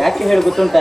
ಯಾಕೆ ಹೇಳಿ ಗೊತ್ತುಂಟ?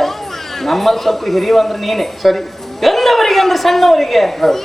ನಮ್ಮಲ್ಲಿ ಸ್ವಲ್ಪ ಹಿರಿಯವ ಅಂದ್ರೆ ನೀನೆ. ಸರಿ. ಎಲ್ಲವರಿಗೆ ಅಂದ್ರೆ ಸಣ್ಣವರಿಗೆ.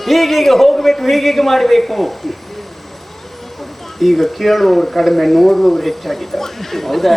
ಹೀಗೀಗೆ ಹೋಗ್ಬೇಕು ಹೀಗೀಗೆ ಮಾಡಬೇಕು. ಈಗ ಕೇಳುವವರು ಕಡಿಮೆ ನೋಡುವವರು ಹೆಚ್ಚಾಗಿದ್ದಾರೆ. ಹೌದಾ?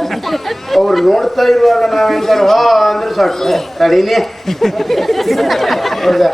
ಅವ್ರು ನೋಡ್ತಾ ಇರುವಾಗ ನಾವೆಂತಾರು ಹಾ ಅಂದ್ರೆ ಸಾಕು. ಕಡಿಮೆ. ಹೌದಾ?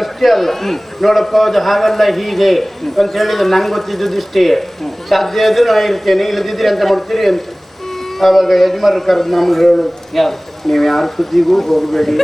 ಅಷ್ಟೇ ಅಲ್ಲ. ನೋಡಪ್ಪ ಅದು ಹಾಗಲ್ಲ ಹೀಗೆ ಅಂತ ಹೇಳಿದ್ರೆ ನಂಗೆ ಗೊತ್ತಿದ್ದು ಇಷ್ಟೇ ಸಾಧ್ಯ ಆದ್ರೂ ನಾ ಇರ್ತೇನೆ ಇಲ್ಲದಿದ್ರೆ ಅಂತ ಮಾಡ್ತೀರಿ ಅಂತ. ಆವಾಗ ಯಜಮಾನರು ಕರೆದು ನಮ್ಗೆ ಹೇಳು. ನೀವು ಯಾರ ಸುದ್ದಿಗೂ ಹೋಗಬೇಡಿ.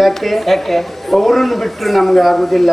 ಯಾಕೆ? ಯಾಕೆ? ಅವ್ರನ್ನ ಬಿಟ್ಟರು ನಮ್ಗೆ ಆಗುದಿಲ್ಲ.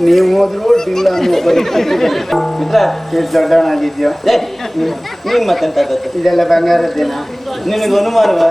ನೀವು ಹೋದ್ರು ಇಲ್ಲ ಅನ್ನೋ ಪರಿಸ್ಥಿತಿ ದೊಡ್ಡವನಾಗಿದ್ಯೋ ನೀನ್ ಇದೆಲ್ಲ ಬಂಗಾರದ್ದೇನ ನಿನಗೆ ಅನುಮಾನವಾ?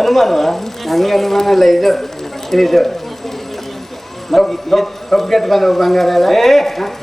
ಅನುಮಾನವ? ನಂಗೆ ಅನುಮಾನ ಅಲ್ಲ ಇದು ಇದು. ಒಬ್ಬಟ್ಟು ಬಂದ ಬಂಗಾರ ಎಲ್ಲ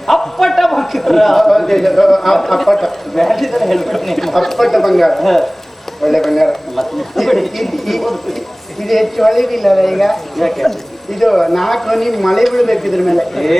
ಅಪ್ಪಟ ಬಂಗಾರ. ಅಪ್ಪಟ. ಅಪ್ಪಟ ಬಂಗಾರ. ಒಳ್ಳೆ ಬಂಗಾರ. ಇದು- ಹೆಚ್ಚು ಹೊಳೆದಿಲ್ಲ ಈಗ? ಇದು ನಾಲ್ಕು ನೀವು ಮಳೆ ಬೀಳ್ಬೇಕಿದ್ರ ಮೇಲೆ. ಏ.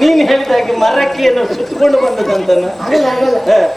ನೀನ್ ಹೇಳ್ತಾಗಿ ಮರಕ್ಕಿಯನ್ನು ಸುತ್ತಕೊಂಡು ಬಂದದಂತನ? ಆಗಲ್ಲ.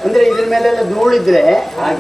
ಅಂದ್ರೆ ಇದ್ರ ಮೇಲೆಲ್ಲ ಧೂಳಿದ್ರೆ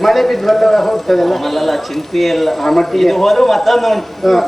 ಮಳೆ ಬಿದ್ದು ಬಂದ ಹೋಗ್ತದಲ್ಲ? ಅಲ್ಲಲ್ಲ ಚಿಂತೆ ಎಲ್ಲ ಆ ಮಟ್ಟಿಗೆ. ಇದು ಹೋದ್ರು ಮತ್ತೊಂದು ಉಂಟು. ಹ,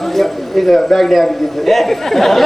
ಇದು ಬ್ಯಾಗ್ಡಿ ಆಗಿದ್ದು. ಏ, ಅಲ್ಲ.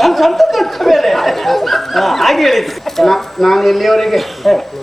ನನ್ ಸ್ವಂತ ದೊಡ್ಡ ಬೇರೆ. ಹಾ, ಹಾಗೆ ಹೇಳಿದ್ದು ನಾನು ಎಲ್ಲಿಯವರೆಗೆ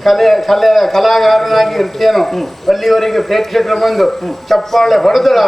ಕಲೆ ಕಲೆ ಕಲಾಕಾರನಾಗಿ ಇರ್ತೇನೋ ಅಲ್ಲಿವರೆಗೆ ಪ್ರೇಕ್ಷಕರು ಬಂದು ಚಪ್ಪಾಳೆ ಹೊಡೆದಳ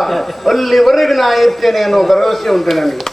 ಅಲ್ಲಿವರೆಗೆ ನಾ ಇರ್ತೇನೆ ಅನ್ನೋ ಭರವಸೆ ಉಂಟು ನನಗೆ.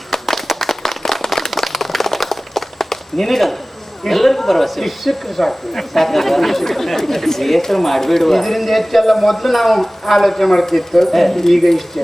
ನಿನಗಲ್ಲ ಎಲ್ಲರಿಗೂ ಭರವಸೆ. ಶಿಕ್ಷಕ ಸಾಕು. ಸಾಕಲ್ವಾ? ಬೇಸರ ಮಾಡ್ಬಿಡುವ. ಇದರಿಂದ ಹೆಚ್ಚೆಲ್ಲ ಮೊದಲು ನಾವು ಆಲೋಚನೆ ಮಾಡ್ತಿತ್ತು. ಈಗ ಇಷ್ಟೇ.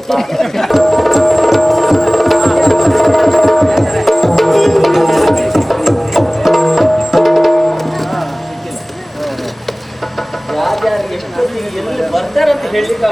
ಯಾರ್ಯಾರು ಎಷ್ಟು ಎಲ್ಲಿ ಬರ್ತಾರಂತ ಹೇಳಲಿಕ್ಕೆ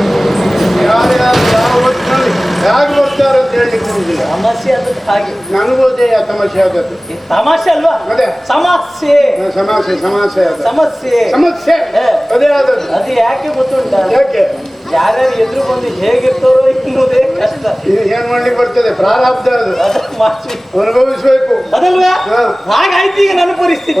ಯಾರ್ಯಾರು ಯಾವ ಹೊತ್ತಿನಲ್ಲಿ ಹೇಗೆ ಬರ್ತಾರೆ ಅಂತ ಹೇಳಲಿಕ್ಕೆ ಬರುವುದಿಲ್ಲ ಸಮಸ್ಯೆ ಆದದ್ದು ಹಾಗೆ. ನನಗೂ ಅದೇ ತಮಾಷೆ ಆದದ್ದು. ಈ ತಮಾಷೆ ಅಲ್ವಾ? ಅದೇ. ಸಮಸ್ಯೆ. ಸಮಸ್ಯೆ ಸಮಸ್ಯೆ ಸಮಸ್ಯೆ. ಸಮಸ್ಯೆ. ಹೇ. ಅದೇ ಆದದ್ದು. ಅದು ಯಾಕೆ ಗೊತ್ತುಂಟ? ಯಾಕೆ? ಯಾರ್ಯಾರು ಎದುರು ಬಂದು ಹೇಗಿರ್ತಾರೋ ಎನ್ನುವುದೇ ಕಷ್ಟ. ಇದು ಏನ್ ಮಾಡ್ಲಿಕ್ಕೆ ಬರ್ತದೆ? ಪ್ರಾರಬ್ಧ ಅದು. ಅದಕ್ಕೆ ಅನುಭವಿಸ್ಬೇಕು. ಅದಲ್ವಾ? ಹಾ. ಹಾಗಾಯ್ತು ಈಗ ನನ್ನ ಪರಿಸ್ಥಿತಿ.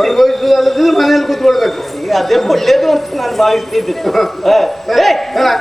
ಅನುಭವಿಸುವುದಲ್ಲದಿದ್ರೆ ಮನೇಲಿ ಕೂತ್ಕೊಳ್ಬೇಕು. ಈಗ ಅದೇ ಒಳ್ಳೇದು ಅಂತ ನಾನು ಭಾವಿಸ್ತಿದ್ದೆ. ಹಾ. ಏ,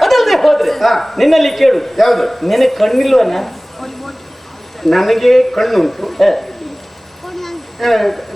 ಅದಲ್ಲದೆ ಹೋದ್ರೆ ಹಾ. ನಿನ್ನಲ್ಲಿ ಕೇಳು. ಯಾವುದು? ನಿನಗೆ ಕಣ್ಣಿಲ್ವನ? ನನಗೆ ಕಣ್ಣುಂಟು.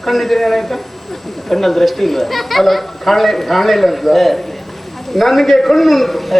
ಕಣ್ಣಿದ್ರೆ ಏನಾಯ್ತು? ಕಣ್ಣಲ್ಲಿ ದೃಷ್ಟಿ ಇಲ್ಲ ಅಲ್ಲ ಕಾಣೆ ಕಾಣಲಿಲ್ಲ ಅಂತ. ಹಾ. ನನಗೆ ಕಣ್ಣುಂಟು. ಹಾ.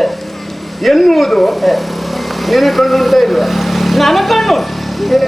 ಎನ್ನುವುದು. ನಿನಗೆ ಕಣ್ಣುಂಟ ಇಲ್ವಾ? ನನ್ನ ಕಣ್ಣು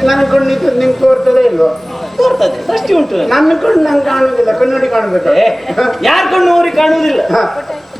ನನ್ನ ಕಣ್ಣಿದ್ದು ನಿಂಗೆ ತೋರ್ತದೆ ಇಲ್ವಾ? ತೋರ್ತದೆ ದೃಷ್ಟಿ ಉಂಟು. ನನ್ನ ಕಣ್ಣು ನಂಗೆ ಕಾಣುದಿಲ್ಲ ಕಣ್ಣೋಡಿ ಕಾಣಬೇಕು ಯಾರ ಕಣ್ಣು ಅವ್ರಿಗೆ ಕಾಣುವುದಿಲ್ಲ?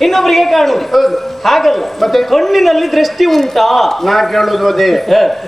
ಇನ್ನೊಬ್ರಿಗೆ ಇನ್ನೊಬ್ಬರಿಗೆ ಕಾಣುವುದು? ಹೌದು. ಹಾಗಲ್ಲ. ಮತ್ತೆ? ಕಣ್ಣಿನಲ್ಲಿ ದೃಷ್ಟಿ ಉಂಟಾ. ನಾ ಕೇಳುವುದು ಅದೇ.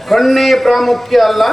ಕಣ್ಣೇ ಪ್ರಾಮುಖ್ಯ ಅಲ್ಲ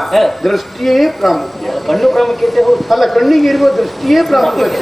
ದೃಷ್ಟಿಯೇ ಪ್ರಾಮುಖ್ಯ. ಕಣ್ಣು ಪ್ರಾಮುಖ್ಯತೆ ಅಲ್ಲ ಕಣ್ಣಿಗೆ ಇರುವ ದೃಷ್ಟಿಯೇ ಪ್ರಾಮುಖ್ಯತೆ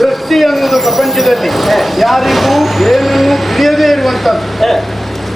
ದೃಷ್ಟಿ ಅನ್ನೋದು ಪ್ರಪಂಚದಲ್ಲಿ ಯಾರಿಗೂ ಏನನ್ನು ತಿಳಿಯದೇ ಇರುವಂತದ್ದು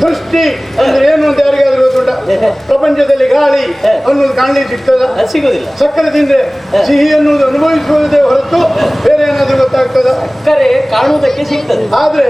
ದೃಷ್ಟಿ ಅಂದ್ರೆ ಏನು ಅಂತ ಯಾರಿಗಾದ್ರೂ ಗೊತ್ತುಂಟ ಪ್ರಪಂಚದಲ್ಲಿ ಗಾಳಿ ಅನ್ನೋದು ಕಾಣಲಿಕ್ಕೆ ಸಿಗ್ತದ? ಸಿಗುದಿಲ್ಲ. ಸಕ್ಕರೆ ತಿಂದ್ರೆ ಸಿಹಿ ಅನ್ನೋದು ಅನುಭವಿಸುವುದೇ ಹೊರತು ಬೇರೆ ಏನಾದ್ರೂ ಗೊತ್ತಾಗ್ತದ? ಕರೆ ಕಾಣುವುದಕ್ಕೆ ಸಿಗ್ತದೆ. ಆದ್ರೆ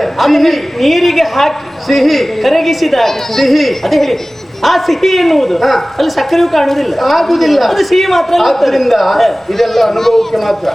ನೀರಿಗೆ ಹಾಕಿ ಸಿಹಿ. ಕರಗಿಸಿದಾಗ ಸಿಹಿ. ಅದೇ ಹೇಳಿ ಆ ಸಿಹಿ ಎನ್ನುವುದು. ಅಲ್ಲಿ ಸಕ್ಕರೆಯೂ ಕಾಣುವುದಿಲ್ಲ. ಆಗುದಿಲ್ಲ. ಅದು ಸಿಹಿ ಮಾತ್ರ ಆದ್ದರಿಂದ ಆದ್ರಿಂದ ಇದೆಲ್ಲ ಅನುಭವಕ್ಕೆ ಮಾತ್ರ.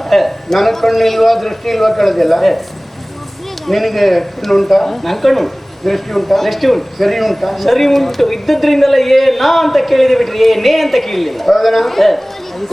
ನನ್ನ ಕಣ್ಣು ಇಲ್ವಾ ದೃಷ್ಟಿ ಇಲ್ವಾ ಕಳೆದಿಲ್ಲ. ನಿನಗೆ ಕಣ್ಣುಂಟಾ? ನನ್ನ ಕಣ್ಣು ದೃಷ್ಟಿ ಉಂಟಾ? ದೃಷ್ಟಿ ಉಂಟು. ಸರಿ ಉಂಟಾ? ಸರಿ ಉಂಟು. ಇದ್ದದ್ರಿಂದಲ್ಲ ಏನಾ ಅಂತ ಕೇಳಿದೆ ಬಿಟ್ರಿ ಏನೇ ಅಂತ ಕೇಳಲಿಲ್ಲ. ಹೌದನ?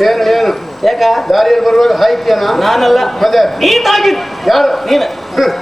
ಏನು ಏನು? ಯಾಕ? ದಾರಿಯಲ್ಲಿ ಬರುವಾಗ ಹಾಯ್ತೇನಾ ನಾನಲ್ಲ. ಮತ್ತೆ? ನೀ ತಾಗಿದ್ದು ಯಾರು? ನೀನ.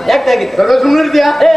ಯಾಕೆ ಸುಮ್ಮನೆ ಇರ್ತೀಯಾ? ಏ,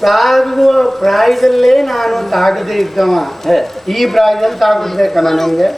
ತಾಗುವ ಪ್ರಾಯದಲ್ಲೇ ನಾನು ತಾಗದೆ ಇದ್ದವ. ಏ, ಈ ಪ್ರಾಯದಲ್ಲಿ ತಾಗಿಸ್ಬೇಕ ನನಗೆ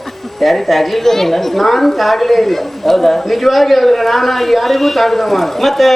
ಯಾರಿ ತಾಗ್ಲಿಲ್ಲ ನೀನ? ನಾನು ತಾಗಲೇ ಇಲ್ಲ. ಹೌದಾ? ನಿಜವಾಗಿ ಹೇಳಿದ್ರೆ ನಾನು ಯಾರಿಗೂ ತಾಗದ. ಮತ್ತೆ?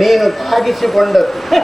ನೀನು ತಾಗಿಸಿಕೊಂಡದ್ದು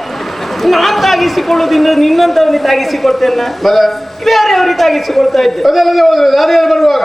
ನಾನ್ ತಾಗಿಸಿಕೊಳ್ಳೋದಿಂದ ನಿನ್ನಂತವನಿಗೆ ತಾಗಿಸಿಕೊಳ್ತೇನೆ. ಬೇರೆಯವ್ರಿಗೆ ತಾಗಿಸಿಕೊಳ್ತಾ ಇದ್ದೆ? ಅದಲ್ಲದೆ ಹೋದ್ರೆ ದಾರಿಯಲ್ಲಿ ಬರುವಾಗ.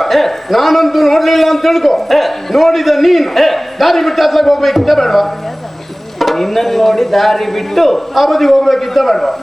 ನಾನಂತೂ ನೋಡ್ಲಿಲ್ಲ ಅಂತ ತಿಳ್ಕೊ. ನೋಡಿದ ನೀನು. ದಾರಿ ಬಿಟ್ಟು ಹತ್ಲಕ್ಕೆ ಹೋಗ್ಬೇಕಿದ್ದ ಬೇಡವಾ? ನಿನ್ನನ್ನು ನೋಡಿ ದಾರಿ ಬಿಟ್ಟು ಆ ಬದಿಗೆ ಹೋಗ್ಬೇಕಿದ್ದ ಬೇಡವಾ?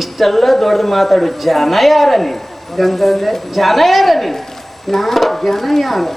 ಇಷ್ಟೆಲ್ಲ ದೊಡ್ಡದು ಮಾತಾಡು. ಜನ ಯಾರ ನೀನು? ಜನ ಯಾರ ನೀನು? ನಾ ಜನ ಯಾರು?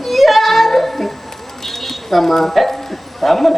ತಮ್ಮ. ತಮ್ಮನ?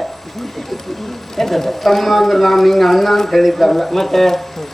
ತಮ್ಮ ಅಂದ್ರೆ ನಾನು ನಿಂಗೆ ಅಣ್ಣ ಅಂತ ಹೇಳಿದ್ದಲ್ಲ. ಮತ್ತೆ?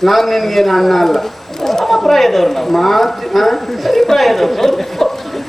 ನಾನು ನಿನ್ಗೇನು ಅಣ್ಣ ಅಲ್ಲ. ಸಮಪ್ರಾಯದವ್ರು ನಾವು. ಮಾತು ಆ? ಸರಿ ಪ್ರಾಯದವ್ರು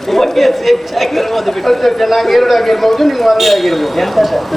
ಸ್ವಲ್ಪ ವಯಸ್ಸು ಹೆಚ್ಚಾಗಿರ್ಬೋದು ಬಿಟ್ಟು ಅಷ್ಟೇ ಚೆನ್ನಾಗಿ ಎರಡು ಆಗಿರ್ಬೋದು ನೀವು ಒಂದೇ ಆಗಿರ್ಬೋದು.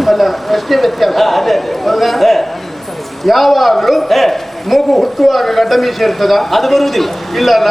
ಅಲ್ಲ ಅಷ್ಟೇ ವ್ಯತ್ಯಾಸ. ಯಾವಾಗಲೂ ಮಗು ಹುಟ್ಟುವಾಗ ಗಡ್ಡ ಮೀಸೆ ಇರ್ತದ? ಅದು ಬರುವುದಿಲ್ಲ. ಇಲ್ಲ ಅಲ್ಲ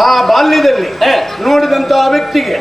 ಆ ಬಾಲ್ಯದಲ್ಲಿ ನೋಡಿದಂತ ಆ ವ್ಯಕ್ತಿಗೆ.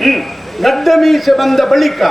ಗಡ್ಡ ಮೀಸೆ ಬಂದ ಬಳಿಕ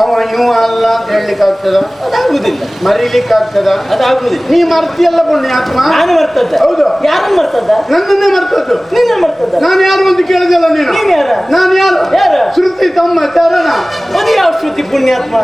ಅವ ಇವ ಅಲ್ಲ ಅಂತ ಹೇಳಲಿಕ್ಕೆ ಆಗ್ತದ? ಅದಾಗುವುದಿಲ್ಲ ಮರೀಲಿಕ್ಕೆ ಆಗ್ತದ? ಅದಾಗುವುದಿಲ್ಲ ನೀ ಮರ್ತಿಯಲ್ಲ ಪುಣ್ಯಾತ್ಮ ನಾನು ಮರ್ತದ್ದ. ಹೌದು. ಯಾರನ್ನ ಮರ್ತದ್ದ? ನನ್ನನ್ನೇ ಮರ್ತದ್ದು. ನೀನೇ ಮರ್ತದ್ದ. ನಾನು ಯಾರು ಅಂತ ಕೇಳಿದಲ್ಲ ನೀನು? ನೀನ್ ಯಾರ? ನಾನು ಯಾರು? ಯಾರು? ಶ್ರುತಿ ತಮ್ಮ ಚರಣ ಅದು ಯಾವ ಶ್ರುತಿ ಪುಣ್ಯಾತ್ಮ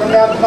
ಪುಣ್ಯಾತ್ಮ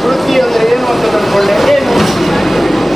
ಶ್ರುತಿ ಅಂದ್ರೆ ಏನು ಅಂತ ತಿಳ್ಕೊಂಡೆ ಏನು?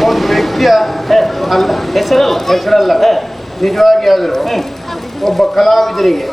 ಒಂದು ವ್ಯಕ್ತಿಯ ಅಲ್ಲ. ಹೆಸರಲ್ಲ. ಹೆಸರಲ್ಲ. ನಿಜವಾಗಿ ಆದರೂ ಒಬ್ಬ ಕಲಾವಿದರಿಗೆ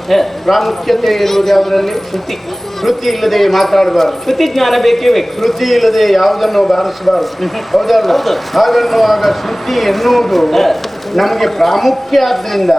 ಪ್ರಾಮುಖ್ಯತೆ ಇರುವುದು ಯಾವುದರಲ್ಲಿ? ಶ್ರುತಿ ಶ್ರುತಿ ಇಲ್ಲದೆ ಮಾತಾಡಬಾರದು. ಶ್ರುತಿ ಜ್ಞಾನ ಬೇಕೇ ಬೇಕು. ಶ್ರುತಿ ಇಲ್ಲದೆ ಯಾವುದನ್ನು ಬಾರಿಸಬಾರದು. ಹೌದಲ್ಲ ಹೌದು. ಹಾಗನ್ನುವಾಗ ಶ್ರುತಿ ಎನ್ನುವುದು. ನಮಗೆ ಪ್ರಾಮುಖ್ಯ ಆದ್ದರಿಂದ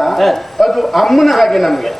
ಅದು ಅಮ್ಮನ ಹಾಗೆ ನಮಗೆ.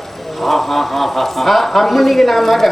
ಆ ಅಮ್ಮನಿಗೆ ನಾ ಮಗ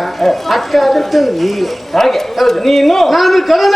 ಅಕ್ಕ ಅದಕ್ಕೆ ತಂಗಿ. ಹಾಗೆ. ಹೌದು. ನೀನು ನಾನು ಕರಣ.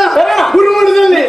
ಗುರುಮಠದಲ್ಲಿ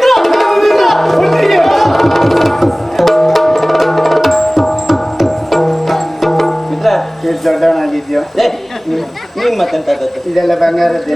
ನೀನ್ ಇದೆಲ್ಲ ಬಂಗಾರದ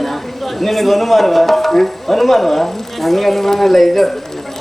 ನಿನಗೆ ಅನುಮಾನವ? ಅನುಮಾನವ? ನನಗೆ ಅನುಮಾನ ಅಲ್ಲ ಇದು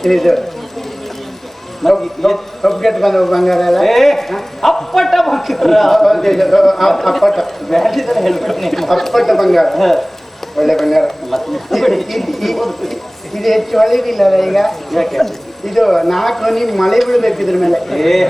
ಇದು. ಬಂದ ಬಂಗಾರ ಅಲ್ಲ ಏ, ಅಪ್ಪಟ ಬಂಗಾರ. ಹೌದು, ಇದು, ಅ- ಅಪ್ಪಟ. ಬ್ಯಾಟಿದ್ರೆ ಹೇಳ್ಬಿಡ್ತೀನಿ ಅಪ್ಪಟ ಬಂಗಾರ. ಹ, ಒಳ್ಳೆ ಬಂಗಾರ. ಮತ್ತೆ ಇದು- ಇದು- ಇದು- ಇದು ಹೆಚ್ಚು ಈಗ? ಯಾಕೆ? ಇದು ನಾಲ್ಕು ಹನಿ ಮಳೆ ಬೀಳ್ಬೇಕಿದ್ರ ಮೇಲೆ. ಏ.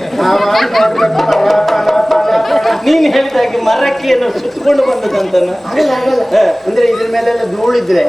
ನೋಡ್ಬೇಕು ಪಳ ಪಳ. ನೀನ್ ಹೇಳ್ತಾಗಿ ಮರಕ್ಕೆ ಏನು ಸುತ್ತಕೊಂಡು ಬಂದದಂತನ? ಆಗಲ್ಲ ಆಗಲ್ಲ. ಅಂದ್ರೆ ಇದ್ರ ಮೇಲೆಲ್ಲ ಧೂಳಿದ್ರೆ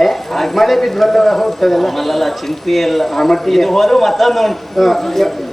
ಮಳೆ ಬಿದ್ದು ಎಲ್ಲ ಹೋಗ್ತದಲ್ಲ? ನಮ್ಮಲ್ಲೆಲ್ಲ ಚಿಂತೆ ಎಲ್ಲ ಆ ಮಟ್ಟಿಗೆ. ಇದು ಹೋದ್ರು ಮತ್ತೊಂದು ಉಂಟು. ಹ,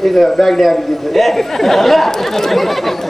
ಇದು ಬ್ಯಾಗ್ಡೆ ಆಗಿದ್ದು. ಏ, ಅಲ್ಲ.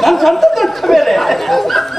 ನನ್ ಸ್ವಂತ ದುಡ್ಡು ಬೇರೆ.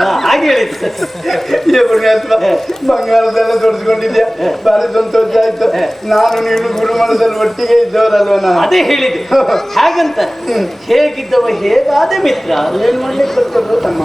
ಹಾ, ಹಾಗೆ ಹೇಳಿದ್ದು. ಏ ಪುಣ್ಯಾತ್ಮ, ಬಂಗಾರದೆಲ್ಲ ತೊಡ್ಸ್ಕೊಂಡಿದ್ಯಾ? ಬಾರಿ ಸಂತೋಷ ಆಯ್ತು ನಾನು ನೀನು ಮನಸ್ಸಲ್ಲಿ ಒಟ್ಟಿಗೆ ಇದ್ದವರಲ್ವ ನಾನು? ಅದೇ ಹೇಳಿದೆ. ಹಾಗಂತ ಹೇಗಿದ್ದವ ಹೇಗಾದ ಮಿತ್ರ? ಏನ್ ಮಾಡ್ಲಿಕ್ಕೆ ಬರ್ತದ್ರು ತಮ್ಮ?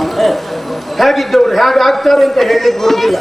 ಹೇಗಿದ್ದವ್ರು ಹೇಗೆ ಆಗ್ತಾರೆ ಅಂತ ಹೇಳಲಿಕ್ಕೆ ಬರುವುದಿಲ್ಲ.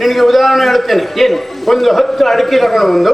ನಿನಗೆ ಉದಾಹರಣೆ ಹೇಳ್ತೇನೆ. ಏನು? ಒಂದು ಹತ್ತು ಅಡಿಕೆ ತಗೊಂಡು ಬಂದು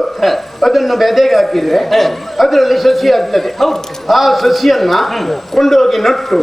ಅದನ್ನು ಬೆದೆಗೆ ಹಾಕಿದ್ರೆ ಅದರಲ್ಲಿ ಸಸಿ ಆಗ್ತದೆ. ಹೌದು. ಆ ಸಸಿಯನ್ನ ಕೊಂಡೋಗಿ ನಟ್ಟು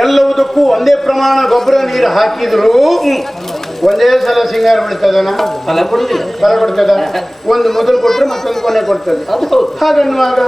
ಎಲ್ಲವುದಕ್ಕೂ ಒಂದೇ ಪ್ರಮಾಣ ಗೊಬ್ಬರ ನೀರು ಹಾಕಿದ್ರು ಒಂದೇ ಸಲ ಸಿಂಗಾರ ಬಿಡ್ತದನ ಫಲ ಕೊಡುದಿಲ್ಲ ಫಲ ಕೊಡ್ತದ? ಒಂದು ಮೊದಲು ಕೊಟ್ಟರೆ ಮತ್ತೊಂದು ಕೊನೆ ಕೊಡ್ತದೆ. ಹಾಗನ್ನುವಾಗ.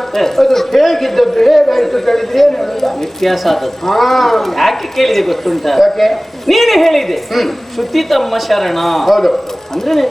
ಅದು ಹೇಗಿದ್ದದ್ದು ಹೇಗಾಯ್ತು ಕೇಳಿದ್ರೆ ಏನು ವ್ಯತ್ಯಾಸ ಆದದ್ದು. ಹಾ. ಯಾಕೆ ಕೇಳಿದೆ ಗೊತ್ತುಂಟ? ಯಾಕೆ? ನೀನು ಹೇಳಿದೆ. ಶ್ರುತಿ ತಮ್ಮ ಶರಣ. ಹೌದು. ಅಂದ್ರೆ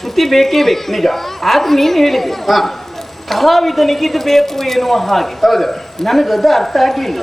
ಶ್ರುತಿ ಬೇಕೇ ಬೇಕು. ನಿಜ. ಆದ್ರೆ ನೀನು ಹೇಳಿದೆ. ಹಾ. ಕಲಾವಿದನಿಗೆ ಇದು ಬೇಕು ಎನ್ನುವ ಹಾಗೆ. ಹೌದು. ನನಗದು ಅರ್ಥ ಆಗ್ಲಿಲ್ಲ?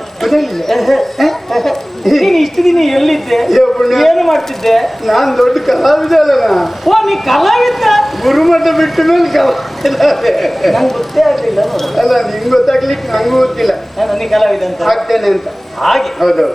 ನೀನು ಇಷ್ಟು ದಿನ ಎಲ್ಲಿದ್ದೆ? ಪುಣ್ಯ. ಏನು ಮಾಡ್ತಿದ್ದೆ? ನಾನ್ ದೊಡ್ಡ ಕಲಾವಿದ ಅಲ್ಲ ನಾ. ಓ ನೀ ಕಲಾವಿದ ಗುರುಮಠ ಬಿಟ್ಟ ಮೇಲೆ ಕಲಾವಿದ. ಅದೇ. ನಂಗೆ ಗೊತ್ತೇ ಆಗ್ಲಿಲ್ಲ ನೋಡು. ಅಲ್ಲ ನಿಂಗೆ ಗೊತ್ತಾಗ್ಲಿಕ್ಕೆ ನಂಗೂ ಗೊತ್ತಿಲ್ಲ. ನಾನು ನೀ ಕಲಾವಿದ ಅಂತ? ಆಗ್ತೇನೆ ಅಂತ. ಹಾಗೆ? ಹೌದು.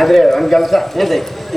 ಆದ್ರೆ ಒಂದ್ ಕೆಲಸ?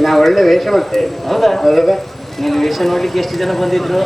ನಾ ಒಳ್ಳೆ ವೇಷ ಮಾಡ್ತೇನೆ ಹೌದಾ? ಹೌದಾ? ನೀನು ವೇಷ ನೋಡ್ಲಿಕ್ಕೆ ಎಷ್ಟು ಜನ ಬಂದಿದ್ರು?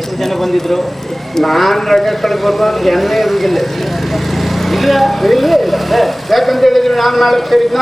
ಎಷ್ಟು ಜನ ಬಂದಿದ್ರು? ನಾನು ರಜೆ ಕಡೆ ಬರುವಾಗ ಇರುವುದಿಲ್ಲ ಇಲ್ಲ? ಇಲ್ಲೇ ಇಲ್ಲ. ಯಾಕಂತ ಹೇಳಿದ್ರೆ ನಾನು ನಾಲ್ಕು ಸೇರಿದ್ನ.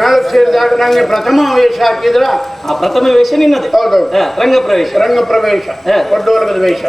ನಾಲ್ಕು ಸೇರಿದಾಗ ನನಗೆ ಪ್ರಥಮ ವೇಷ ಹಾಕಿದ್ರ? ಆ ಪ್ರಥಮ ವೇಷ ನಿನ್ನದೇ? ಹೌದೌದು. ರಂಗ ಪ್ರವೇಶ ರಂಗ ಪ್ರವೇಶ ದೊಡ್ಡ ವರ್ಗದ ವೇಷ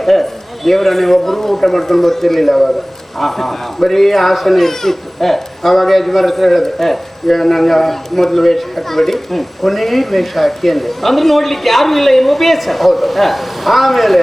ದೇವರನ್ನೇ ಒಬ್ಬರು ಊಟ ಮಾಡ್ಕೊಂಡು ಬರ್ತಿರ್ಲಿಲ್ಲ ಅವಾಗ. ಬರೀ ಆಸನ ಇರ್ತಿತ್ತು. ಅವಾಗ ಆವಾಗ ಯಜಮಾನ ಹತ್ರ ಹೇಳಿದೆ ನಾನು ಮೊದಲು ವೇಷ ಹಾಕಬೇಡಿ. ಕೊನೆ ವೇಷ ಹಾಕಿ ಅಂದೆ. ಅಂದ್ರೆ ನೋಡ್ಲಿಕ್ಕೆ ಯಾರು ಇಲ್ಲ ಎನ್ನುವ ಬೇಸ ಹೌದು. ಆಮೇಲೆ.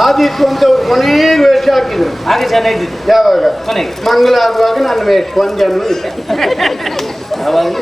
ಆದಿತ್ತು ಅಂತ ಕೊನೆ ವೇಷ ಹಾಕಿದ್ರು. ಆಗ ಚೆನ್ನಾಗಿದ್ದು ಯಾವಾಗ? ಮಂಗಳ ಮಂಗಲ ಆಗುವಾಗ ನನ್ನ ವೇಷ ಒಂದ್ ಜನ ಇಲ್ಲ.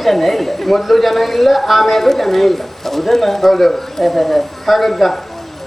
ಜನ ಇಲ್ಲ. ಮೊದಲು ಜನ ಇಲ್ಲ ಆಮೇಲೆ ಜನ ಇಲ್ಲ. ಹೌದನ ಹೌದು ಹ, ಹ, ಹ. ಹಾಗಂತ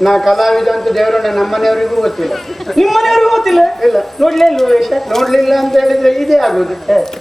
ನಾ ಕಲಾವಿದ ಅಂತ ದೇವರನ್ನ ನಮ್ಮನೆಯವರಿಗೂ ಗೊತ್ತಿಲ್ಲ. ನಿಮ್ಮನೆಯವರಿಗೂ ಗೊತ್ತಿಲ್ಲ? ಇಲ್ಲ. ನೋಡ್ಲೇ ಇಲ್ವ ವೇಷ ನೋಡ್ಲಿಲ್ಲ ಅಂತ ಹೇಳಿದ್ರೆ ಇದೇ ಆಗುದು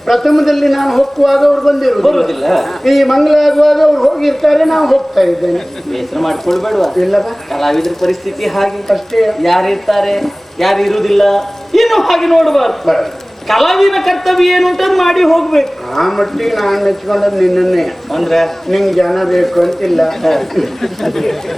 ಪ್ರಥಮದಲ್ಲಿ ನಾನು ಹೋಗುವಾಗ ಅವ್ರು ಬಂದಿರುವುದು. ಬರುವುದಿಲ್ಲ. ಈ ಮಂಗಳ ಆಗುವಾಗ ಅವ್ರು ಹೋಗಿರ್ತಾರೆ ನಾವು ಹೋಗ್ತಾ ಇದ್ದೇನೆ. ಬೇಸರ ಮಾಡ್ಕೊಳ್ಬೇಡುವ? ಇಲ್ಲಪ್ಪ. ಕಲಾವಿದ್ರ ಪರಿಸ್ಥಿತಿ ಹಾಗೆ. ಅಷ್ಟೇ. ಯಾರಿರ್ತಾರೆ ಯಾರು ಇರುವುದಿಲ್ಲ ಇನ್ನು ಹಾಗೆ ನೋಡಬಾರ್ದು. ಬರ. ಕಲಾವಿದನ ಕರ್ತವ್ಯ ಏನು ಅಂತ ಮಾಡಿ ಹೋಗ್ಬೇಕು. ಆ ಮಟ್ಟಿಗೆ ನಾನು ಮೆಚ್ಕೊಂಡದ್ದು ನಿನ್ನನ್ನೇ. ಅಂದ್ರೆ? ನಿಂಗೆ ಜನ ಬೇಕು ಅಂತಿಲ್ಲ.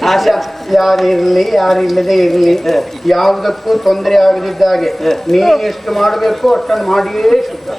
ಆಶಾ ಯಾರಿರ್ಲಿ ಯಾರಿಲ್ಲದೆ ಇರ್ಲಿ. ಯಾವುದಕ್ಕೂ ತೊಂದರೆ ಆಗದಿದ್ದಾಗೆ. ನೀನು ಎಷ್ಟು ಮಾಡಬೇಕು ಅಷ್ಟನ್ನು ಮಾಡಿಯೇ ಶುದ್ಧ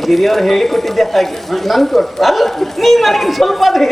ಹಿರಿಯವರು ಹೇಳಿಕೊಟ್ಟಿದ್ದೆ ಹಾಗೆ. ನನ್ ಕೊಟ್ಟು. ಅಲ್ಲ ನೀನ್ ನನಗೆ ಸ್ವಲ್ಪ ಆದ್ರೆ.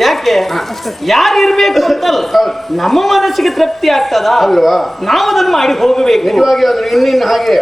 ಯಾಕೆ? ಯಾರು ಇರ್ಬೇಕು ಅಂತಲ್ಲ. ನಮ್ಮ ಮನಸ್ಸಿಗೆ ತೃಪ್ತಿ ಆಗ್ತದ? ಅಲ್ವಾ? ನಾವು ಅದನ್ನು ಮಾಡಿ ಹೋಗಬೇಕು. ನಿಜವಾಗಿ ಆದ್ರೆ ಇನ್ನಿನ್ನು ಹಾಗೆ.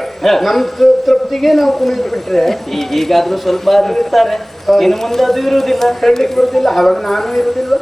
ನಮ್ ತೃಪ್ತಿಗೆ ನಾವು ಕುಣಿದು ಬಿಟ್ರೆ. ಈಗ ಈಗಾದ್ರೂ ಸ್ವಲ್ಪ ಇರ್ತಾರೆ. ಇನ್ನು ಮುಂದೆ ಅದು ಇರುವುದಿಲ್ಲ. ಹೇಳಲಿಕ್ಕೆ ಬರುದಿಲ್ಲ ಅವಾಗ ನಾನು ಇರುವುದಿಲ್ಲ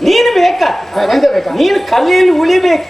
ನೀನು ಬೇಕಾ. ಎಂತ ಬೇಕಾ? ನೀನು ಕಲಿಯಲ್ಲಿ ಉಳಿಬೇಕು.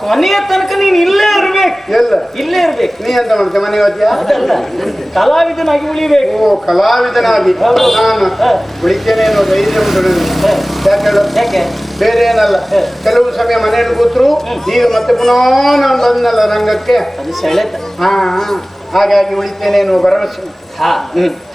ಕೊನೆಯ ತನಕ ನೀನು ಇಲ್ಲೇ ಇರ್ಬೇಕು. ಎಲ್ಲ. ಇಲ್ಲೇ ಇರ್ಬೇಕು. ನೀ ಎಂತ ಮಾಡ್ತೀಯ ಮನೆ ಅದಲ್ಲ. ಕಲಾವಿದನಾಗಿ ಉಳಿಬೇಕು. ಓ ಕಲಾವಿದನಾಗಿ. ನಾನು. ಉಳಿತೇನೆ ಅನ್ನೋ ಧೈರ್ಯ ಉಂಟು ಯಾಕೆ ಬೇರೆ ಏನಲ್ಲ. ಕೆಲವು ಸಮಯ ಮನೆಯಲ್ಲಿ ಕೂತ್ರು ಈಗ ಮತ್ತೆ ಪುನಃ ನಾನು ಬಂದಲ್ಲ ರಂಗಕ್ಕೆ. ಅದು ಸೆಳೆತ. ಹಾ. ಹಾಗಾಗಿ ಉಳಿತೇನೆ ಎನ್ನುವ ಭರವಸೆ ಹಾ.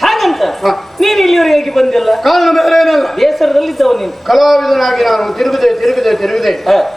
ಹಾಗಂತ. ನೀನು ಇಲ್ಲಿವರೆಗೆ ಬಂದಿಲ್ಲ? ಕಾರಣ ಬೇರೆ ಏನಲ್ಲ? ಬೇಸರದಲ್ಲಿದ್ದವ ನೀನು. ಕಲಾವಿದನಾಗಿ ನಾನು ತಿರುಗಿದೆ ತಿರುಗಿದೆ ತಿರುಗಿದೆ.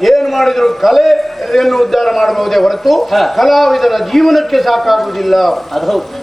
ಏನು ಮಾಡಿದ್ರು ಕಲೆಯನ್ನು ಉದ್ಧಾರ ಮಾಡಬಹುದೇ ಹೊರತು. ಕಲಾವಿದನ ಜೀವನಕ್ಕೆ ಸಾಕಾಗುವುದಿಲ್ಲ.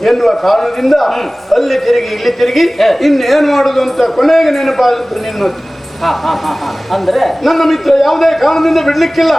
ಎನ್ನುವ ಕಾರಣದಿಂದ ಅಲ್ಲಿ ತಿರುಗಿ ಇಲ್ಲಿ ತಿರುಗಿ. ಇನ್ನೇನು ಮಾಡುದು ಅಂತ ಕೊನೆಗೆ ನೆನಪಾದದ್ದು ಹಾ ಹಾ ಅಂದ್ರೆ ನನ್ನ ಮಿತ್ರ ಯಾವುದೇ ಕಾರಣದಿಂದ ಬಿಡ್ಲಿಕ್ಕಿಲ್ಲ.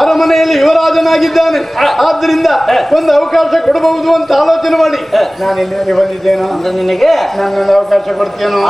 ಅರಮನೆಯಲ್ಲಿ ಯುವರಾಜನಾಗಿದ್ದಾನೆ. ಆದ್ರಿಂದ ಒಂದು ಅವಕಾಶ ಕೊಡಬಹುದು ಅಂತ ಆಲೋಚನೆ ಮಾಡಿ. ನಾನು ಇಲ್ಲಿ ಬಂದಿದ್ದೇನೋ? ಅಂದ್ರೆ ನಿನಗೆ ನನ್ನೊಂದು ಅವಕಾಶ ಕೊಡ್ತೇನೋ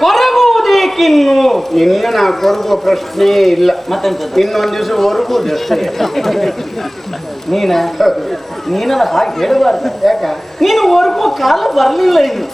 ಕೊರಗುವುದೇಕಿನ್ನು ಇನ್ನು ನಾ ಕೊರಗುವ ಪ್ರಶ್ನೆ ಇಲ್ಲ. ಮತ್ತೆಂತದ್ದು? ಇನ್ನೊಂದು ದಿವಸ ಹೊರಗುದು ಅಷ್ಟೇ ನೀನ? ನೀನಲ್ಲ ಹಾಗೆ ಹೇಳಬಾರ್ದು. ಯಾಕ? ನೀನು ಹೊರಗುವ ಕಾಲ ಬರ್ಲಿಲ್ಲ ಇನ್ನು.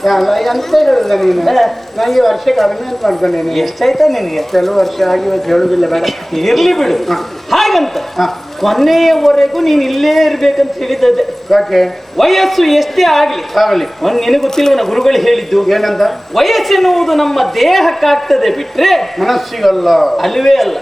ಎಂತ ಹೇಳುದ ನೀನು? ಹ. ನಂಗೆ ವರ್ಷ ಕಡಿಮೆ ಅಂತ ಮಾಡ್ಕೊಂಡೇನೆ ಎಷ್ಟಾಯ್ತಾ ನಿನಗೆ? ಕೆಲವು ವರ್ಷ ಆಗಿ ಇವತ್ತು ಹೇಳುದಿಲ್ಲ ಬೇಡ. ಇರ್ಲಿ ಬಿಡು. ಹಾಗಂತ. ಹ. ಕೊನೆಯವರೆಗೂ ನೀನ್ ಇಲ್ಲೇ ಇರ್ಬೇಕಂತ ಹೇಳಿದ್ದದೆ ಯಾಕೆ? ವಯಸ್ಸು ಎಷ್ಟೇ ಆಗ್ಲಿ. ಆಗಲಿ. ಒಂದ್ ನಿನಗೆ ಗೊತ್ತಿಲ್ವನ ಗುರುಗಳು ಹೇಳಿದ್ದು? ಏನಂತ? ವಯಸ್ಸೆನ್ನುವುದು ನಮ್ಮ ದೇಹಕ್ಕಾಗ್ತದೆ ಬಿಟ್ರೆ ಮನಸ್ಸಿಗಲ್ಲ. ಅಲ್ವೇ ಅಲ್ಲ.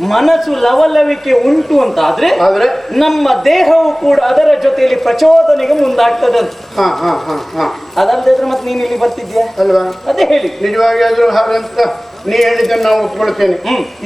ಮನಸ್ಸು ಲವಲವಿಕೆ ಉಂಟು ಅಂತ ಆದ್ರೆ? ಆದ್ರೆ ನಮ್ಮ ದೇಹವು ಕೂಡ ಅದರ ಜೊತೆಯಲ್ಲಿ ಪ್ರಚೋದನೆಗೆ ಮುಂದಾಗ್ತದೆ ಅಂತ. ಹಾ ಹಾ ಹಾ ಅದಲ್ಲದಿದ್ರೆ ಮತ್ತೆ ನೀನ್ ಇಲ್ಲಿ ಬರ್ತಿದ್ಯಾ? ಅಲ್ವಾ? ಅದೇ ಹೇಳಿ. ನಿಜವಾಗಿ ಆದ್ರೂ ಹಾಗಂತ. ನೀ ಹೇಳಿದ್ದನ್ನು ನಾವು ಒಪ್ಕೊಳ್ತೇನೆ.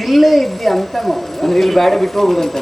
ಇಲ್ಲೇ ಇದ್ದಿ ಅಂತ. ಅಂದ್ರೆ ಇಲ್ಲಿ ಬೇಡ ಬಿಟ್ಟು ಹೋಗುದಂತ.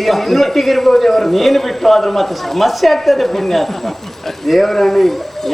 ಈಗ ನಿನ್ನೊಟ್ಟಿಗೆ ಇರ್ಬೋದೇ ಅವರು ನೀನು ಬಿಟ್ಟು ಆದ್ರೂ ಮತ್ತೆ ಸಮಸ್ಯೆ ಆಗ್ತದೆ ಪುಣ್ಯ. ದೇವರಾಣಿ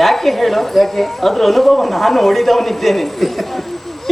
ಯಾಕೆ ಹೇಳು? ಯಾಕೆ? ಅದ್ರ ಅನುಭವ ನಾನು ಓಡಿದವನಿದ್ದೇನೆ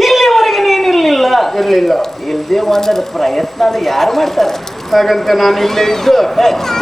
ಇಲ್ಲಿವರೆಗೆ ನೀನಿರ್ಲಿಲ್ಲ ಇರ್ಲಿಲ್ಲ. ಇಲ್ದೇ ಒಂದರ ಪ್ರಯತ್ನ ಯಾರು ಮಾಡ್ತಾರೆ? ಹಾಗಂತ ನಾನು ಇಲ್ಲೇ ಇದ್ದು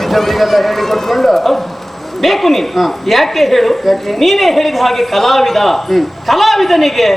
ಇದ್ದವರಿಗೆಲ್ಲ ಹೇಳಿಕೊಟ್ಕೊಂಡು. ಬೇಕು ನೀನು. ಯಾಕೆ ಹೇಳು? ನೀನೇ ಹೇಳಿದ ಹಾಗೆ ಕಲಾವಿದ. ಕಲಾವಿದನಿಗೆ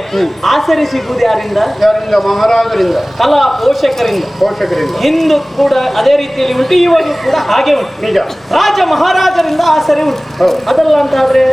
ಆಸರಿ ಸಿಗುವುದು ಯಾರಿಂದ? ಯಾರಿಂದ? ಮಹಾರಾಜರಿಂದ. ಕಲಾ ಪೋಷಕರಿಂದ. ಪೋಷಕರಿಂದ. ಹಿಂದೂ ಕೂಡ ಅದೇ ರೀತಿಯಲ್ಲಿ ಉಂಟು ಇವಾಗ ಕೂಡ ಹಾಗೆ ಉಂಟು. ನಿಜ. ರಾಜ ಮಹಾರಾಜರಿಂದ ಆಸರೆ ಉಂಟು. ಅದಲ್ಲ ಅಂತ ಆದ್ರೆ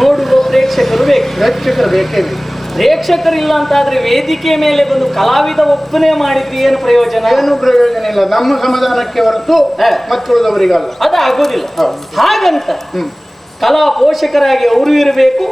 ನೋಡುವ ಪ್ರೇಕ್ಷಕರು ಬೇಕು. ಪ್ರೇಕ್ಷಕರು ಬೇಕೇ ಬೇಕು. ಪ್ರೇಕ್ಷಕರಿಲ್ಲ ಅಂತ ಆದ್ರೆ ವೇದಿಕೆ ಮೇಲೆ ಬಂದು ಕಲಾವಿದ ಒಪ್ಪನೆ ಮಾಡಿದ್ರೆ ಏನು ಪ್ರಯೋಜನ? ಏನು ಪ್ರಯೋಜನ ಇಲ್ಲ. ನಮ್ಮ ಸಮಾಧಾನಕ್ಕೆ ಹೊರತು. ಮತ್ತುಳಿದವರಿಗಲ್ಲ ಅದು ಆಗೋದಿಲ್ಲ. ಹಾಗಂತ ಹ್ಮ್. ಕಲಾ ಪೋಷಕರಾಗಿ ಅವರು ಇರಬೇಕು.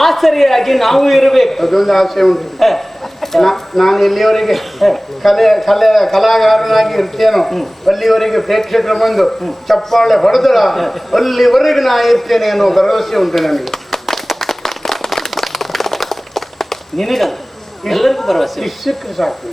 ಆಸರೆಯಾಗಿ ನಾವು ಇರಬೇಕು. ಅದೊಂದು ಆಸೆ ಉಂಟು. ನಾನು ಇಲ್ಲಿಯವರೆಗೆ ಕಲೆ ಕಲೆ ಕಲಾಕಾರನಾಗಿ ಇರ್ತೇನೋ ಅಲ್ಲಿವರೆಗೆ ಪ್ರೇಕ್ಷಕರು ಬಂದು ಚಪ್ಪಾಳೆ ಹೊಡೆದಳ ಅಲ್ಲಿವರೆಗೆ ನಾ ಇರ್ತೇನೆ ಅನ್ನೋ ಭರವಸೆ ಉಂಟು ನನಗೆ. ನಿನಗಲ್ಲ ಎಲ್ಲರಿಗೂ ಭರವಸೆ. ಸಿಕ್ಕರೆ ಸಾಕು?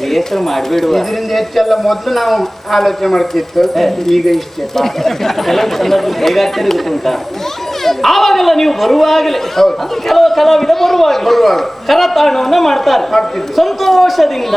ಬೇಸರ ಮಾಡ್ಬೇಡುವ. ಇದರಿಂದ ಹೆಚ್ಚೆಲ್ಲ ಮೊದಲು ನಾವು ಆಲೋಚನೆ ಮಾಡ್ತಿತ್ತು. ಈಗ ಇಷ್ಟೇ. ಕೆಲವು ಸಂದರ್ಭ ಹೇಗಾಗ್ತದೆ ಗೊತ್ತುಂಟ? ಆವಾಗೆಲ್ಲ ನೀವು ಬರುವಾಗಲೇ. ಅಂದ್ರೆ ಕೆಲವು ಕಲಾವಿದ ಬರುವಾಗ ಬರುವಾಗ. ಕರತಾಣವನ್ನ ಮಾಡ್ತಾರೆ. ಸಂತೋಷದಿಂದ.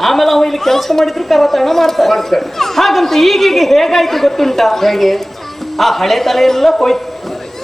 ಆಮೇಲೆ ಅವ ಇಲ್ಲಿ ಕೆಲಸ ಮಾಡಿದ್ರು ಕರತಾಣ ಮಾಡ್ತಾರೆ. ಮಾಡ್ತಾರೆ. ಹಾಗಂತ ಈಗೀಗ ಹೇಗಾಯ್ತು ಗೊತ್ತುಂಟಾ? ಹೇಗೆ? ಆ ಹಳೆ ತಲೆ ಎಲ್ಲ ಹೋಯ್ತು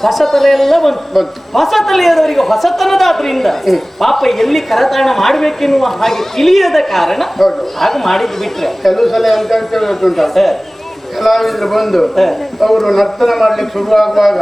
ಹೊಸ ತಲೆ ಎಲ್ಲ ಬಂತು. ಬಂತು. ಹೊಸ ತಲೆಯದವರಿಗೆ ಹೊಸತನದಾದ್ರಿಂದ. ಪಾಪ ಎಲ್ಲಿ ಕರತಾಣ ಮಾಡ್ಬೇಕೆನ್ನುವ ಹಾಗೆ ತಿಳಿಯದ ಕಾರಣ ಹೌದು. ಹಾಗೆ ಮಾಡಿದ್ ಬಿಟ್ರೆ. ಕೆಲವು ಸಲ ಅಂತ ಕಲಾವಿದರು ಬಂದು ಅವರು ನರ್ತನ ಮಾಡ್ಲಿಕ್ಕೆ ಶುರುವಾಗುವಾಗ.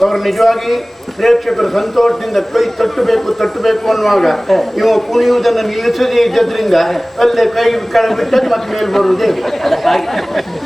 ಅವರು ನಿಜವಾಗಿ ಪ್ರೇಕ್ಷಕರು ಸಂತೋಷದಿಂದ ಕೈ ತಟ್ಟಬೇಕು ತಟ್ಟಬೇಕು ಅನ್ನುವಾಗ ನೀವು ಇವ ಕುಣಿಯುವುದನ್ನು ನಿಲ್ಲಿಸದೇ ಇದ್ದದ್ರಿಂದ ಅಲ್ಲೇ ಕೈ ಕಳೆ ಬಿಟ್ಟದ್ದು ಮತ್ತೆ ಮೇಲೆ ಬರುವುದೇ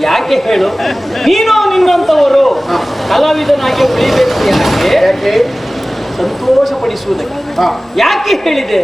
ಯಾಕೆ ಹೇಳು? ನೀನು ನಿನ್ನಂತವರು ಕಲಾವಿದನಾಗಿ ಉಳಿಬೇಕು ಯಾಕೆ? ಯಾಕೆ ಸಂತೋಷ ಪಡಿಸುವುದಕ್ಕೆ ಯಾಕೆ ಹೇಳಿದೆ.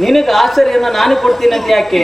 ನಿನಗೆ ಆಶ್ಚರ್ಯನ ನಾನು ಕೊಡ್ತೀನಿ ಅಂತ ಯಾಕೆ?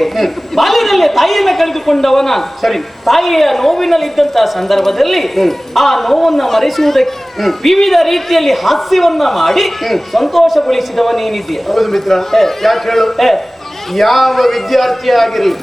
ಬಾಲ್ಯದಲ್ಲಿ ತಾಯಿಯನ್ನ ಕಳೆದುಕೊಂಡವನ ನಾನು. ಸರಿ. ತಾಯಿಯ ನೋವಿನಲ್ಲಿ ಇದ್ದಂತಹ ಸಂದರ್ಭದಲ್ಲಿ ಆ ನೋವನ್ನ ಮರೆಸುವುದಕ್ಕೆ ವಿವಿಧ ರೀತಿಯಲ್ಲಿ ಹಾಸ್ಯವನ್ನ ಮಾಡಿ. ಸಂತೋಷಗೊಳಿಸಿದವ ನೀನಿದೆಯ ಹೌದು ಮಿತ್ರ. ಯಾಕೆ ಹೇಳು? ಯಾವ ವಿದ್ಯಾರ್ಥಿ ಆಗಿರಲಿ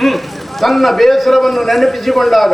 ತನ್ನ ಬೇಸರವನ್ನು ನೆನಪಿಸಿಕೊಂಡಾಗ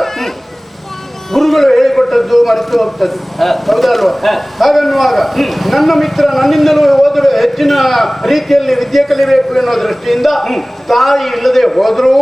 ಗುರುಗಳು ಹೇಳಿಕೊಟ್ಟದ್ದು ಮರೆತು ಹೋಗ್ತದೆ. ಹೌದಲ್ವಾ. ಹಾಗನ್ನುವಾಗ ನನ್ನ ಮಿತ್ರ ನನ್ನಿಂದಲೂ ಓದಲು ಹೆಚ್ಚಿನ ರೀತಿಯಲ್ಲಿ ವಿದ್ಯೆ ಕಲಿಬೇಕು ಎನ್ನುವ ದೃಷ್ಟಿಯಿಂದ ತಾಯಿ ಇಲ್ಲದೆ ಹೋದ್ರೂ.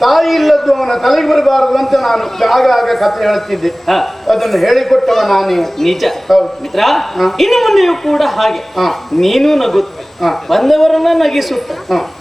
ತಾಯಿ ಇಲ್ಲದ್ದು ಅವನ ತಲೆಗೆ ಬರಬಾರದು ಅಂತ ನಾನು ಆಗಾಗ ಕಥೆ ಹೇಳುತ್ತಿದ್ದೆ. ಅದನ್ನು ಹೇಳಿಕೊಟ್ಟವ ನಾನೇ. ನಿಜ ಹೌದು. ಮಿತ್ರ ಇನ್ನು ಮುಂದೆಯೂ ಕೂಡ ಹಾಗೆ. ಹಾ. ನೀನು ನಗುತ್ತ. ಬಂದವರನ್ನ ನಗಿಸುತ್ತ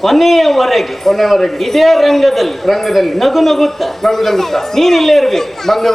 ಕೊನೆಯವರೆಗೆ ಕೊನೆಯವರೆಗೆ. ಇದೇ ರಂಗದಲ್ಲಿ ರಂಗದಲ್ಲಿ. ನಗು ನಗುತ್ತ. ನಗುದಂಗುತ್ತಾ ನೀನ್ ಇಲ್ಲೇ ಇರ್ಬೇಕು. ಬಂದ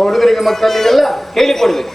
ಹುಡುಗರಿಗೆ ಮಕ್ಕಳಿಗೆಲ್ಲ ಹೇಳಿಕೊಡ್ಬೇಕು.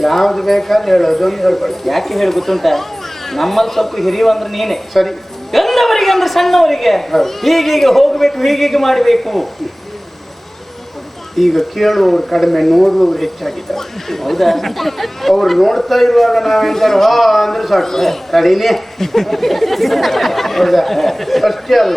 ಯಾವ್ದು ಬೇಕಾದ್ರೆ ಹೇಳೋದು ಅಂತ ಹೇಳ್ಕೊಳ್ಳಿ. ಯಾಕೆ ಹೇಳಿ ಗೊತ್ತುಂಟ? ನಮ್ಮಲ್ಲಿ ಸ್ವಲ್ಪ ಹಿರಿಯುವ ಅಂದ್ರೆ ನೀನೆ. ಸರಿ. ಗಂಡವರಿಗೆ ಅಂದ್ರೆ ಸಣ್ಣವರಿಗೆ. ಹೀಗೀಗೆ ಹೋಗ್ಬೇಕು ಹೀಗೀಗೆ ಮಾಡಬೇಕು. ಈಗ ಕೇಳುವವರು ಕಡಿಮೆ ನೋಡುವವರು ಹೆಚ್ಚಾಗಿದ್ದಾರೆ. ಹೌದಾ? ಅವ್ರು ನೋಡ್ತಾ ಇರುವಾಗ ನಾವೆಂತಾರೆ ಹಾ ಅಂದ್ರೆ ಸಾಕು. ಕಡಿಮೆ. ಹೌದಾ? ಅಷ್ಟೇ ಅಲ್ಲ.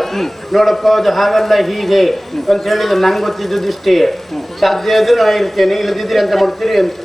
ನೋಡಪ್ಪ ಅದು ಹಾಗಲ್ಲ ಹೀಗೆ ಅಂತ ಹೇಳಿದ್ರೆ ನಂಗೆ ಗೊತ್ತಿದ್ದುದು ಇಷ್ಟೇ ಸಾಧ್ಯ ಆದ್ರೆ ನಾ ಇರ್ತೇನೆ ಇಲ್ಲದಿದ್ರೆ ಅಂತ ಮಾಡ್ತೀರಿ ಅಂತ.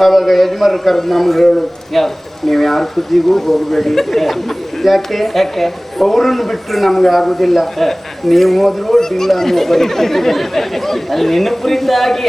ಆವಾಗ ಯಜಮಾನರು ಕರೆದು ನಮ್ಗೆ ಹೇಳು. ನೀವು ಯಾರ ಸುದ್ದಿಗೂ ಹೋಗಬೇಡಿ. ಯಾಕೆ? ಯಾಕೆ? ಅವರನ್ನು ಬಿಟ್ಟರೆ ನಮ್ಗೆ ಆಗುದಿಲ್ಲ. ನೀವು ಹೋದ್ರೂ ಇಲ್ಲ ಅನ್ನೋ ಪರಿಸ್ಥಿತಿ ಅಲ್ಲಿ ನಿನ್ನ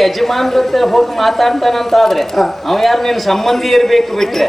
ಯಜಮಾನ್ರ ಹತ್ರ ಹೋಗಿ ಮಾತಾಡ್ತಾನಂತ ಆದ್ರೆ. ಅವ ಯಾರು ನಿನ್ನ ಸಂಬಂಧಿ ಇರ್ಬೇಕು ಬಿಟ್ರೆ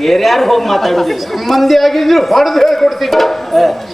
ಬೇರೆ ಯಾರು ಹೋಗಿ ಮಾತಾಡೋದಿಲ್ಲ. ಸಂಬಂಧಿ ಆಗಿದ್ರು ಹೊಡೆದು ಹೇಳ್ಕೊಡ್ತಿದ್ರು.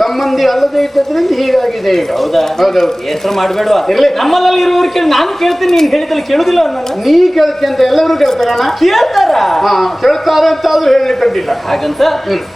ಸಂಬಂಧಿ ಅಲ್ಲದೆ ಇದ್ದದ್ರಿಂದ ಹೀಗಾಗಿದೆ ಈಗ. ಹೌದಾ? ಹೌದೌದು ಹೆಸರು ಮಾಡಬೇಡವಾ? ಇರ್ಲಿ. ನಮ್ಮಲ್ಲಿ ಇರುವವ್ರು ಕೇಳಿ ನಾನು ಕೇಳ್ತೀನಿ ನೀನ್ ಹೇಳಿದಲ್ಲಿ ಕೇಳುದಿಲ್ಲ ಅನ್ನೋಲ್ಲ? ನೀ ಕೇಳ್ತಿ ಅಂತ ಎಲ್ಲರೂ ಕೇಳ್ತಾರಣ ಕೇಳ್ತಾರ? ಹಾ ಕೇಳ್ತಾರೆ ಅಂತ ಆದ್ರೂ ಹೇಳಿ ಕಂಡಿಲ್ಲ ಹಾಗಂತ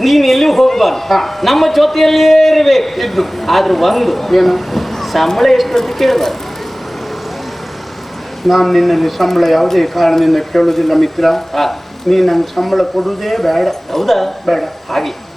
ನೀನ್ ಎಲ್ಲಿ ಹೋಗ್ಬಾರ್ದು ನಮ್ಮ ಜೊತೆಯಲ್ಲಿಯೇ ಇರಬೇಕು ಇದ್ದು ಆದ್ರೆ ಒಂದು. ಏನು? ಸಂಬಳ ಎಷ್ಟು ಅಂತ ಕೇಳಬಾರ್ದು. ನಾನು ನಿನ್ನಲ್ಲಿ ಸಂಬಳ ಯಾವುದೇ ಕಾರಣದಿಂದ ಕೇಳುವುದಿಲ್ಲ ಮಿತ್ರ. ನೀ ನಂಗೆ ಸಂಬಳ ಕೊಡುವುದೇ ಬೇಡ. ಹೌದಾ? ಬೇಡ. ಹಾಗೆ.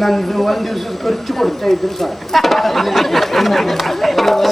ನಂದು ಒಂದ್ ದಿವಸದ ಖರ್ಚು ಕೊಡ್ತಾ ಇದ್ರು ಸಾಕು.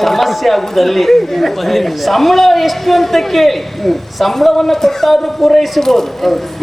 ಸಮಸ್ಯೆ ಆಗುದಲ್ಲಿ ಸಂಬಳ ಎಷ್ಟು ಅಂತ ಕೇಳಿ ಸಂಬಳವನ್ನ ಕೊಟ್ಟಾದ್ರೂ ಪೂರೈಸಬಹುದು.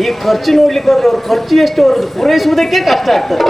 ಈ ಖರ್ಚು ನೋಡ್ಲಿಕ್ಕೆ ಹೋದ್ರೆ ಅವ್ರ ಖರ್ಚು ಎಷ್ಟು ಅವರದ್ದು? ಪೂರೈಸುವುದಕ್ಕೆ ಕಷ್ಟ ಆಗ್ತದೆ.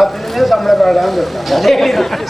ಆದ್ರಿಂದ ಸಂಬಳ ಬೇಡ ಅಂತ ಅದೇ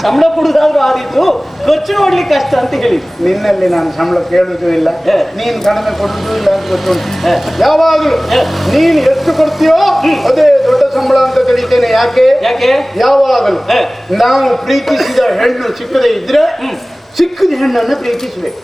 ಸಂಬಳ ಕೊಡುದಾದ್ರೂ ಆದಿತ್ತು ಖರ್ಚು ನೋಡ್ಲಿಕ್ಕೆ ಕಷ್ಟ ಅಂತ ಹೇಳಿದ್ರು ನಿನ್ನಲ್ಲಿ ನಾನು ಸಂಬಳ ಕೇಳುದು ಇಲ್ಲ. ನೀನ್ ಕಡಿಮೆ ಕೊಡುದು ಇಲ್ಲ ಅಂತ ಗೊತ್ತುಂಟು. ಯಾವಾಗಲೂ ನೀನು ಎಷ್ಟು ಕೊಡ್ತೀಯೋ ಅದೇ ಸಂಬಳ ಅಂತ ಕರೀತೇನೆ ಯಾಕೆ? ಯಾಕೆ? ಯಾವಾಗಲೂ ನಾವು ಪ್ರೀತಿಸಿದ ಹೆಣ್ಣು ಸಿಕ್ಕದೇ ಇದ್ರೆ ಸಿಕ್ಕಿದ ಹೆಣ್ಣನ್ನು ಪ್ರೀತಿಸಬೇಕು.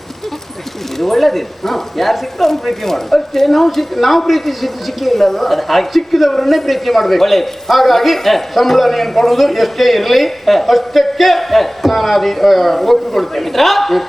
ಇದು ಒಳ್ಳೇದಿದೆ. ಯಾರು ಯಾರು ಅವ್ನು ಪ್ರೀತಿ ಮಾಡುದು. ಅಷ್ಟೇ ನಾವು ಸಿಕ್ ನಾವು ಪ್ರೀತಿ ಸಿಕ್ಕಿಲ್ಲ ಅದು ಹಾಗೆ. ಸಿಕ್ಕಿದವರನ್ನೇ ಪ್ರೀತಿ ಮಾಡಬೇಕು. ಒಳ್ಳೆ ಹಾಗಾಗಿ ಹ. ಸಂಬಳ ನೀನು ಕೊಡುವುದು ಎಷ್ಟೇ ಇರಲಿ ಹ. ಅಷ್ಟಕ್ಕೆ ಹ. ನಾನು ಅದು ಆ, ಒಪ್ಪಿಕೊಳ್ತೇನೆ. ಮಿತ್ರ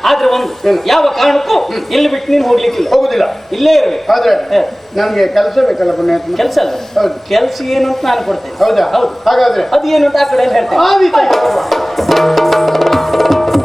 ಆದ್ರೆ ಒಂದು ಏನು? ಯಾವ ಕಾರಣಕ್ಕೂ ಇಲ್ಲಿ ಬಿಟ್ಟು ನೀನು ಹೋಗ್ಲಿಕ್ಕಿಲ್ಲ. ಹೋಗುದಿಲ್ಲ. ಇಲ್ಲೇ ಇರ್ಬೇಕು. ಆದ್ರೆ ಹ. ನನಗೆ ಕೆಲಸ ಬೇಕಲ್ಲ ಪುಣ್ಯಾತ್ಮ? ಕೆಲಸ ಅಲ್ಲ. ಹೌದು. ಕೆಲಸ ಏನು ಅಂತ ನಾನು ಕೊಡ್ತೇನೆ. ಹೌದಾ? ಹೌದು. ಹಾಗಾದ್ರೆ ಅದು ಏನು ಅಂತ ಆ ಕಡೆ ಹೇಳ್ತೇನೆ. ಆ ರೀತಿ